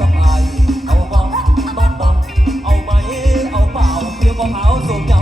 ต้องอายเอาบ้องบ้องบ้องเอาไหมเอาเปล่าเดี๋อวก็เผาสูงใจ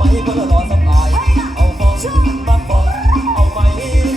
ไปเพื่อรอสบายเอาฟองบ้านอเอาไป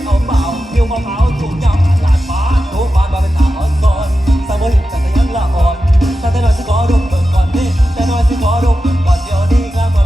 เอาเปล่าเที่วมะพร้าวจุ่มยำาดฟ้าโน้บ้านมาเป็นหาอ่อนก่อนสาวหินแต่ยังละอ่อนแต่น้อยสิขอรุมเบิกก่อนนี่แต่น้อยสิขอรุมก่อนเดียวนี้กลางม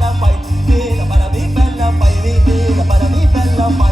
เราไปเรามาเราไปเรามาเราไป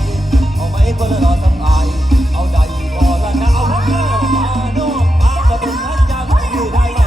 เอาไปเพื่อรอสบายเอาใจพอละนเอาเปมาโน้มาเป็นนักยามที่ได้ไหม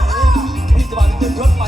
ที่จะมาขึ้นรถไป